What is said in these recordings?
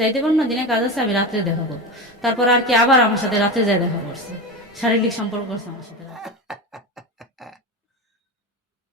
যাইতে পারব না দিনে কাজ আছে, আমি রাত্রে দেখা করব। তারপর আর কি আবার আমার সাথে রাত্রে যায় দেখা করছে। শারীরিক সম্পর্ক করছে আমার সাথে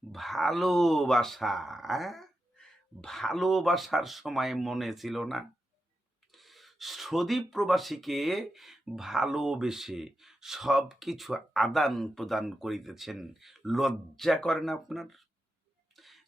ভালোবাসা হ্যাঁ? ভালোবাসার সময় মনে ছিল না। সদীপ প্রবাসীকে ভালোবেসে সব কিছু আদান প্রদান করিতেছেন। লজ্জা করেন আপনার?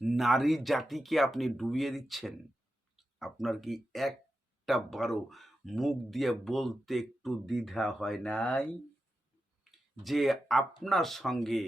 নারী জাতিকে আপনি ডুবিয়ে দিচ্ছেন? আপনার কি একটা বারো মুখ দিয়ে বলতে একটু দ্বিধা হয় নাই? যে আপনার সঙ্গে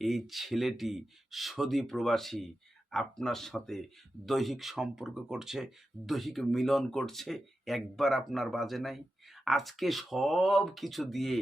এই ছেলেটি সদী প্রবাসী আপনার সাথে দৈহিক সম্পর্ক করছে, দৈহিক মিলন করছে, একবার আপনার বাজে নাই? আজকে সব কিছু দিয়ে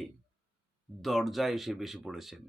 দরজায় এসে বেশি পড়েছেন।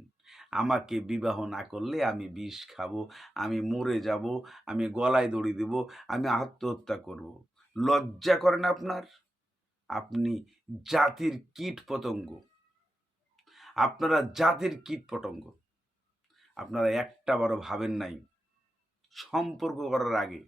আমাকে বিবাহ না করলে আমি বিষ খাব, আমি মরে যাব, আমি গলায় দড়ি দেব, আমি আত্মহত্যা করব। লজ্জা করেন আপনার? আপনি জাতির কীট পতঙ্গ। আপনারা জাতির কীট পতঙ্গ। আপনারা একটা বারো ভাবেন নাই। সম্পর্ক করার আগে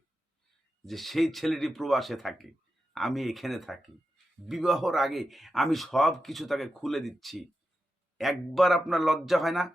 যে সেই ছেলেটি প্রবাসে থাকে, আমি এখানে থাকি। বিবাহর আগে আমি সব কিছু তাকে খুলে দিচ্ছি। একবার আপনার লজ্জা হয় না?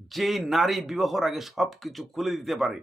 যেই নারী বিবাহর আগে সব কিছু খুলে দিতে পারে,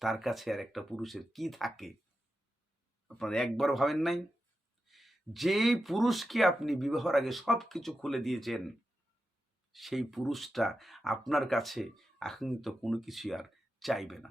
তার কাছে আর একটা পুরুষের কি থাকে? আপনারা একবার ভাবেন নাই। যেই পুরুষকে আপনি বিবাহর আগে সব কিছু খুলে দিয়েছেন, সেই পুরুষটা আপনার কাছে এখন তো কোনো কিছু আর চাইবে না।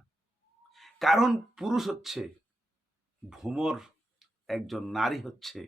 কারণ পুরুষ হচ্ছে ভ্রমর, একজন নারী হচ্ছে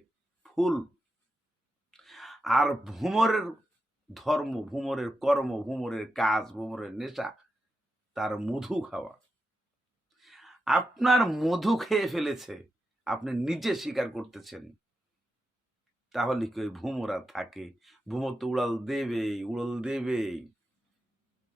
ফুল। আর ভ্রমরের ধর্ম, ভ্রমরের কর্ম, ভ্রমরের কাজ, ভ্রমরের নেশা, তার মধু খাওয়া। আপনার মধু খেয়ে ফেলেছে আপনি নিজে স্বীকার করতেছেন। তাহলে কি ওই ভ্রমরা থাকে? ভ্রমর তো উড়াল দেবেই উড়াল দেবেই।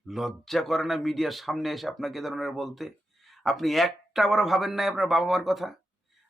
লজ্জা করে না মিডিয়ার সামনে এসে আপনাকে ধরনের বলতে? আপনি একটা বার ভাবেন নাই আপনার বাবা মার কথা?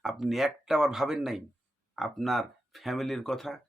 আপনি একটা বার ভাবেন নাই আপনার ফ্যামিলির কথা?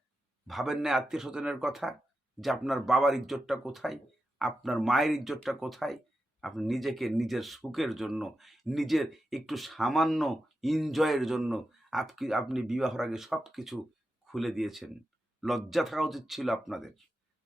ভাবেন নাই আত্মীয় স্বজনের কথা? যে আপনার বাবার ইজ্জতটা কোথায়? আপনার মায়ের ইজ্জতটা কোথায়? আপনি নিজেকে নিজের সুখের জন্য, নিজের একটু সামান্য এনজয়ের জন্য আপনি আপনি বিবাহর আগে সব কিছু খুলে দিয়েছেন। লজ্জা থাকা উচিত ছিল আপনাদের।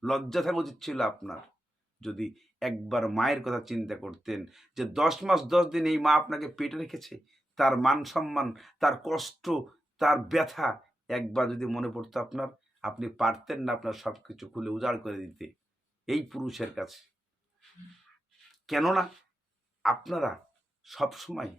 লজ্জা থাকা উচিত ছিল আপনার। যদি একবার মায়ের কথা চিন্তা করতেন যে দশ মাস দশ দিন এই মা আপনাকে পেটে রেখেছে, তার মান সম্মান, তার কষ্ট, তার ব্যথা একবার যদি মনে পড়তো আপনার, আপনি পারতেন না আপনার সব কিছু খুলে উজাড় করে দিতে। এই পুরুষের কাছে। কেননা আপনারা সবসময়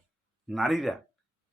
নারীরা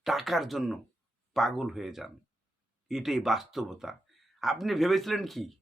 টাকার জন্য পাগল হয়ে যান। এটাই বাস্তবতা। আপনি ভেবেছিলেন কি?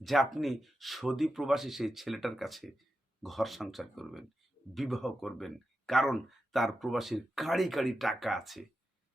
যে আপনি সদী প্রবাসী সেই ছেলেটার কাছে ঘর সংসার করবেন, বিবাহ করবেন, কারণ তার প্রবাসীর কাড়ি কাড়ি টাকা আছে।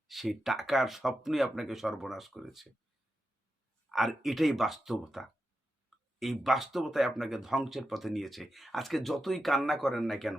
সেই টাকার স্বপ্নই আপনাকে সর্বনাশ করেছে। আর এটাই বাস্তবতা। এই বাস্তবতায় আপনাকে ধ্বংসের পথে নিয়েছে। আজকে যতই কান্না করেন না কেন,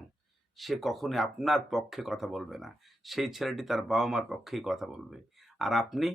সে কখনোই আপনার পক্ষে কথা বলবে না। সেই ছেলেটি তার বাবা মার পক্ষেই কথা বলবে। আর আপনি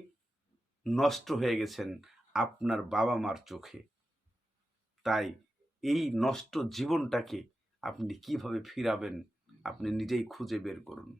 নষ্ট হয়ে গেছেন আপনার বাবা মার চোখে। তাই এই নষ্ট জীবনটাকে আপনি কীভাবে ফিরাবেন, আপনি নিজেই খুঁজে বের করুন।